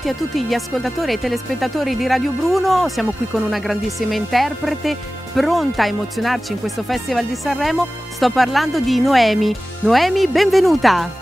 bentrovati a tutti gli ascoltatori e telespettatori di Radio Bruno. Siamo qui con una grandissima interprete, pronta a emozionarci in questo Festival di Sanremo. Sto parlando di Noemi. Noemi, benvenuta!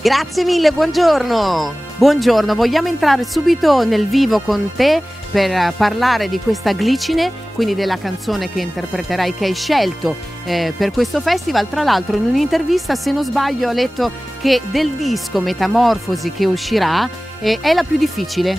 Grazie mille, buongiorno! Buongiorno, vogliamo entrare subito nel vivo con te per parlare di questa glicine, quindi della canzone che interpreterai, che hai scelto eh, per questo festival. Tra l'altro in un'intervista, se non sbaglio, ho letto che del disco Metamorfosi che uscirà eh, è la più difficile.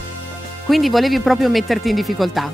Quindi volevi proprio metterti in difficoltà.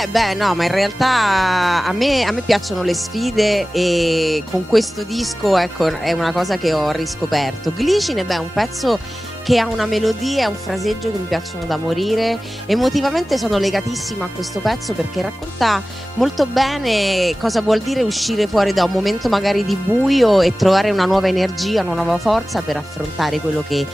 Eh beh no, ma in realtà a me, a me, piacciono le sfide e con questo disco ecco, è una cosa che ho riscoperto. Glicine, beh, è un pezzo che ha una melodia e un fraseggio che mi piacciono da morire. Emotivamente sono legatissima a questo pezzo perché racconta molto bene cosa vuol dire uscire fuori da un momento magari di buio e trovare una nuova energia, una nuova forza per affrontare quello che,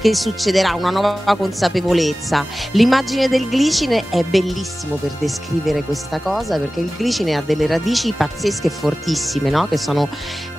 che succederà, una nuova consapevolezza. L'immagine del glicine è bellissimo per descrivere questa cosa perché il glicine ha delle radici pazzesche e fortissime, no? che sono,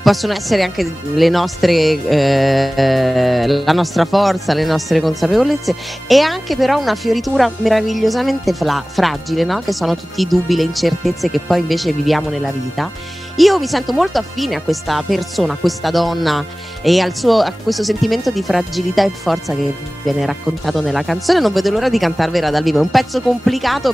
possono essere anche nostre, eh, la nostra forza, le nostre consapevolezze e anche però una fioritura meravigliosamente fla- fragile, no? che sono tutti i dubbi, le incertezze che poi invece viviamo nella vita. Io mi sento molto affine a questa persona, a questa donna e suo, a questo sentimento di fragilità e forza che viene raccontato nella canzone. Non vedo l'ora di cantarvela dal vivo. È un pezzo complicato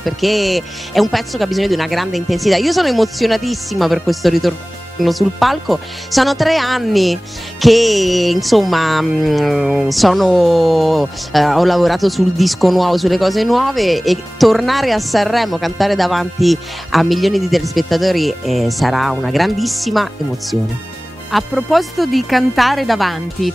perché è un pezzo che ha bisogno di una grande intensità. Io sono emozionatissima per questo ritorno sul palco. Sono tre anni che insomma mm, sono, eh, ho lavorato sul disco nuovo, sulle cose nuove e tornare a Sanremo, cantare davanti a milioni di telespettatori eh, sarà una grandissima emozione. A proposito di cantare davanti,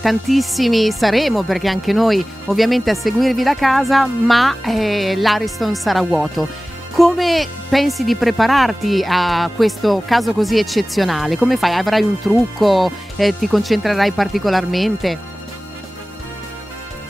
tantissimi saremo perché anche noi ovviamente a seguirvi da casa, ma eh, l'Ariston sarà vuoto. Come pensi di prepararti a questo caso così eccezionale? Come fai? Avrai un trucco? Eh, ti concentrerai particolarmente?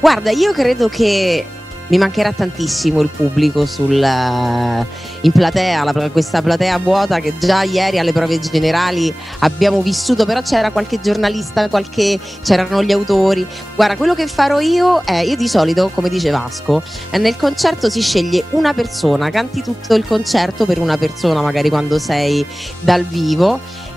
Guarda, io credo che mi mancherà tantissimo il pubblico sul, uh, in platea, la, questa platea vuota che già ieri alle prove generali abbiamo vissuto, però c'era qualche giornalista, qualche, c'erano gli autori. Guarda, quello che farò io è, io di solito, come dice Vasco, eh, nel concerto si sceglie una persona, canti tutto il concerto per una persona, magari quando sei dal vivo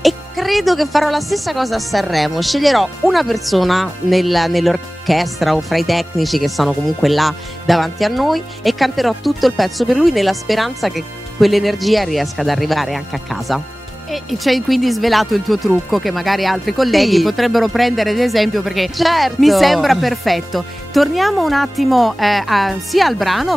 e credo che farò la stessa cosa a Sanremo. Sceglierò una persona nel, nell'orchestra o fra i tecnici che sono comunque là davanti a noi e canterò tutto il pezzo per lui nella speranza che quell'energia riesca ad arrivare anche a casa. E, ci hai quindi svelato il tuo trucco che magari altri colleghi sì. potrebbero prendere ad esempio perché certo. mi sembra perfetto. Torniamo un attimo eh, a, sia al brano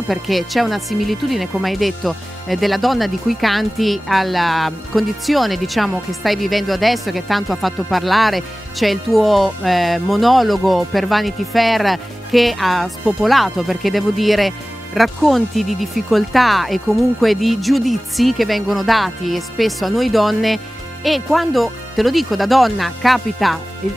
perché c'è una similitudine, come hai detto, eh, della donna di cui canti alla condizione diciamo che stai vivendo adesso che tanto ha fatto parlare. C'è il tuo eh, monologo per Vanity Fair che ha spopolato perché devo dire racconti di difficoltà e comunque di giudizi che vengono dati spesso a noi donne e quando te lo dico da donna capita e,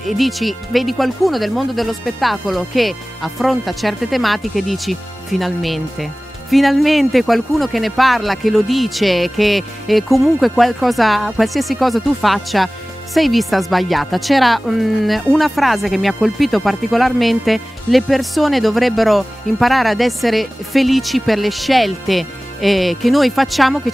e, dici vedi qualcuno del mondo dello spettacolo che affronta certe tematiche dici finalmente finalmente qualcuno che ne parla che lo dice che eh, comunque qualcosa qualsiasi cosa tu faccia sei vista sbagliata. C'era um, una frase che mi ha colpito particolarmente, le persone dovrebbero imparare ad essere felici per le scelte eh, che noi facciamo che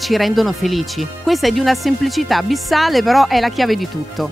ci rendono felici. Questa è di una semplicità abissale, però è la chiave di tutto.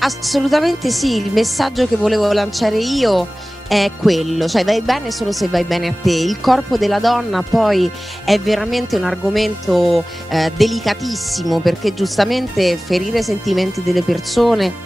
Assolutamente sì, il messaggio che volevo lanciare io è quello, cioè vai bene solo se vai bene a te. Il corpo della donna poi è veramente un argomento eh, delicatissimo perché giustamente ferire i sentimenti delle persone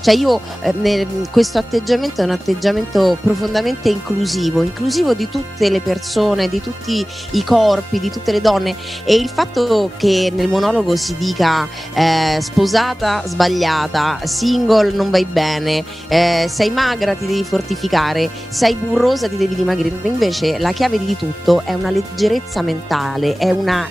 cioè io eh, questo atteggiamento è un atteggiamento profondamente inclusivo, inclusivo di tutte le persone, di tutti i corpi, di tutte le donne. E il fatto che nel monologo si dica eh, sposata sbagliata, single non vai bene, eh, sei magra ti devi fortificare, sei burrosa ti devi dimagrire, invece la chiave di tutto è una leggerezza mentale, è una,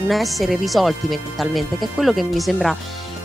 un essere risolti mentalmente, che è quello che mi sembra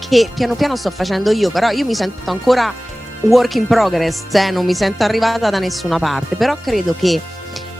che piano piano sto facendo io, però io mi sento ancora work in progress, eh, non mi sento arrivata da nessuna parte, però credo che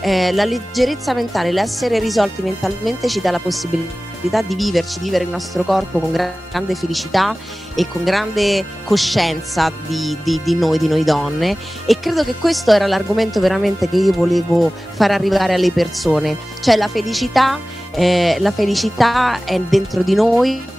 eh, la leggerezza mentale, l'essere risolti mentalmente ci dà la possibilità di viverci, di vivere il nostro corpo con grande felicità e con grande coscienza di, di, di noi, di noi donne. E credo che questo era l'argomento veramente che io volevo far arrivare alle persone, cioè la felicità, eh, la felicità è dentro di noi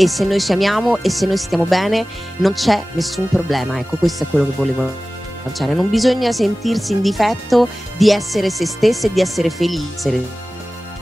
e se noi ci amiamo e se noi stiamo bene non c'è nessun problema, ecco questo è quello che volevo lanciare, non bisogna sentirsi in difetto di essere se stesse e di essere felici.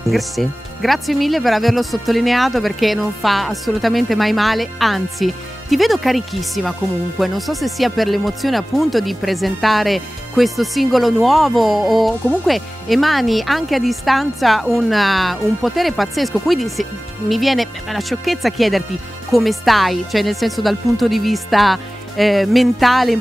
Grazie. Grazie mille per averlo sottolineato perché non fa assolutamente mai male, anzi ti vedo carichissima comunque, non so se sia per l'emozione appunto di presentare questo singolo nuovo o comunque emani anche a distanza un, uh, un potere pazzesco, quindi se, mi viene la sciocchezza chiederti come stai, cioè nel senso dal punto di vista eh, mentale in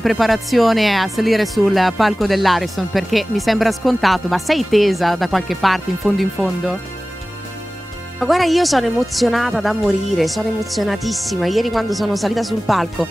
preparazione a salire sul palco dell'Arison perché mi sembra scontato, ma sei tesa da qualche parte in fondo in fondo? Ma guarda, io sono emozionata da morire, sono emozionatissima. Ieri quando sono salita sul palco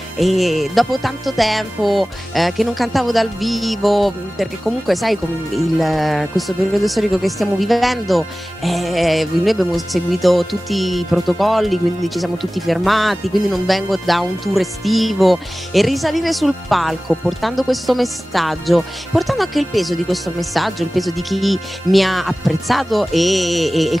e dopo tanto tempo eh, che non cantavo dal vivo, perché comunque sai il, questo periodo storico che stiamo vivendo, eh, noi abbiamo seguito tutti i protocolli, quindi ci siamo tutti fermati, quindi non vengo da un tour estivo e risalire sul palco portando questo messaggio, portando anche il peso di questo messaggio, il peso di chi mi ha apprezzato e, e, e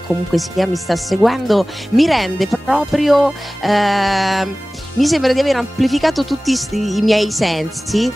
comunque sia mi sta seguendo, mi rende proprio... Eh, mi sembra di aver amplificato tutti i miei sensi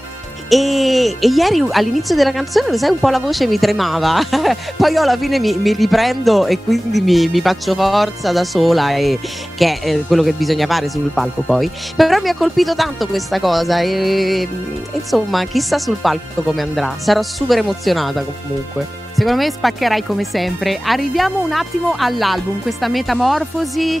e, e, ieri all'inizio della canzone, sai, un po' la voce mi tremava. Poi io alla fine mi, mi riprendo e quindi mi, mi, faccio forza da sola, e, che è quello che bisogna fare sul palco poi. Però mi ha colpito tanto questa cosa e, insomma, chissà sul palco come andrà. Sarò super emozionata comunque. Secondo me spaccherai come sempre. Arriviamo un attimo all'album, questa metamorfosi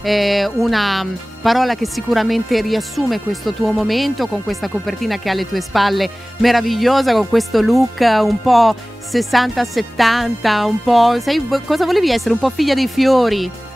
eh, una parola che sicuramente riassume questo tuo momento con questa copertina che ha alle tue spalle meravigliosa, con questo look un po' 60-70, un po'... Sai, cosa volevi essere? Un po' figlia dei fiori?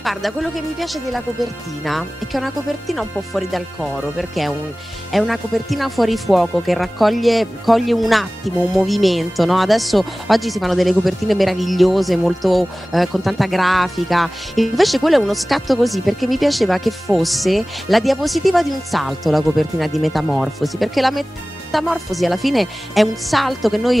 Guarda, quello che mi piace della copertina è che è una copertina un po' fuori dal coro, perché è, un, è una copertina fuori fuoco che raccoglie coglie un attimo, un movimento. No? Adesso oggi si fanno delle copertine meravigliose, molto eh, con tanta grafica. Invece quello è uno scatto così perché mi piaceva che fosse la diapositiva di un salto la copertina di Metamorfosi, perché la met- metamorfosi alla fine è un salto che noi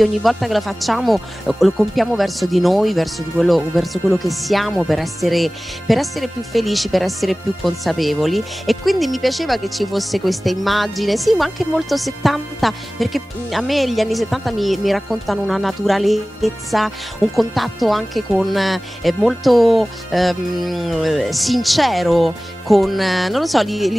ogni volta che lo facciamo lo compiamo verso di noi, verso, di quello, verso quello, che siamo per essere, per essere, più felici, per essere più consapevoli. E quindi mi piaceva che ci fosse questa immagine, sì ma anche molto 70 perché a me gli anni 70 mi, mi raccontano una naturalezza, un contatto anche con eh, molto ehm, sincero con, eh, non lo so, li, li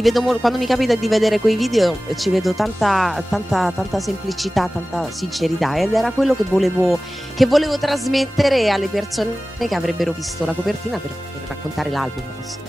vedo quando mi capita di vedere quei video ci vedo tanta, tanta, tanta semplicità, tanta sincerità ed era quello che volevo, che volevo trasmettere alle persone che avrebbero visto la copertina per, per raccontare l'album,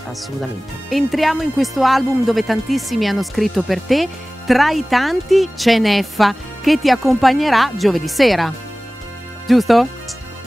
assolutamente. Entriamo in questo album dove tantissimi hanno scritto per te, tra i tanti c'è Neffa che ti accompagnerà giovedì sera, giusto?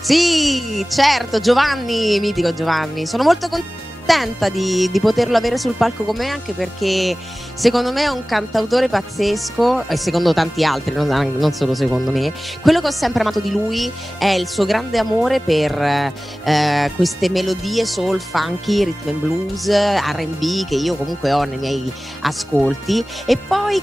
Sì, certo, Giovanni, mitico Giovanni, sono molto contenta contenta di, di, poterlo avere sul palco con me anche perché secondo me è un cantautore pazzesco e secondo tanti altri, non, non, solo secondo me. Quello che ho sempre amato di lui è il suo grande amore per eh, queste melodie soul, funky, rhythm and blues, RB che io comunque ho nei miei ascolti e poi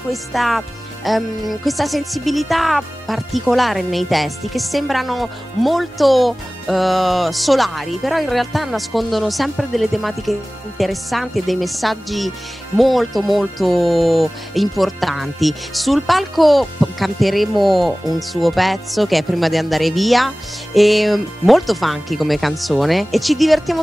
questa um, questa sensibilità particolare nei testi che sembrano molto uh, solari, però in realtà nascondono sempre delle tematiche interessanti e dei messaggi molto molto importanti. Sul palco canteremo un suo pezzo che è Prima di andare via, e molto funky come canzone e ci divertiamo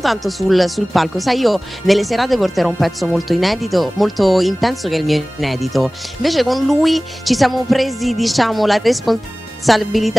tanto sul, sul palco. Sai, io nelle serate porterò un pezzo molto inedito, molto intenso che è il mio inedito. Invece con lui ci siamo presi diciamo la responsabilità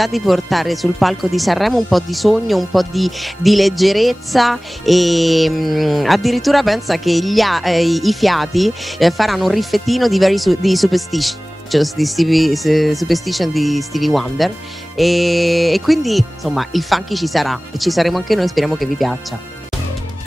di portare sul palco di Sanremo un po' di sogno, un po' di, di leggerezza e mh, mm, addirittura pensa che gli, eh, i fiati eh, faranno un riffettino di, su, di Superstition di Stevie, Superstition di Stevie Wonder. E, e quindi insomma il funky ci sarà e ci saremo anche noi speriamo che vi piaccia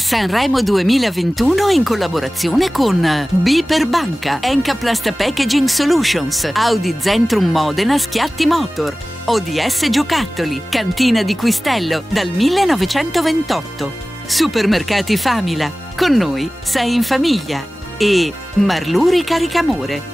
Sanremo 2021 in collaborazione con B per Banca, Encaplast Packaging Solutions, Audi Zentrum Modena Schiatti Motor, ODS Giocattoli, Cantina di Quistello dal 1928. Supermercati Famila. Con noi sei in famiglia. E Marluri Caricamore